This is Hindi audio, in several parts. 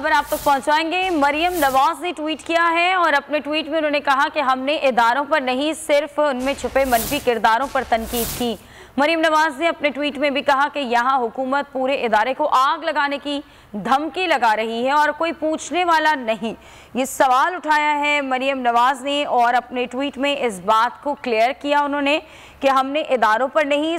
खबर आप तक पहुंचाएँगे। मरियम नवाज़ ने ट्वीट किया है और अपने ट्वीट में उन्होंने कहा कि हमने इदारों पर नहीं, सिर्फ़ उनमें छुपे मनफी किरदारों पर तनकीद की। मरीम नवाज़ ने अपने ट्वीट में भी कहा कि यहाँ हुकूमत पूरे इदारे को आग लगाने की धमकी लगा रही है और कोई पूछने वाला नहीं। ये सवाल उठाया है मरीम नवाज़ ने और अपने ट्वीट में इस बात को क्लियर किया उन्होंने कि हमने इदारों पर नहीं,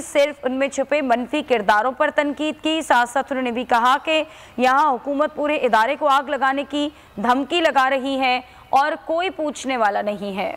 सिर्फ़ उनमें छुपे मनफी किरदारों पर तनकीद की। साथ साथ उन्होंने भी कहा कि यहाँ हुकूमत पूरे इदारे को आग लगाने की धमकी लगा रही है और कोई पूछने वाला नहीं है।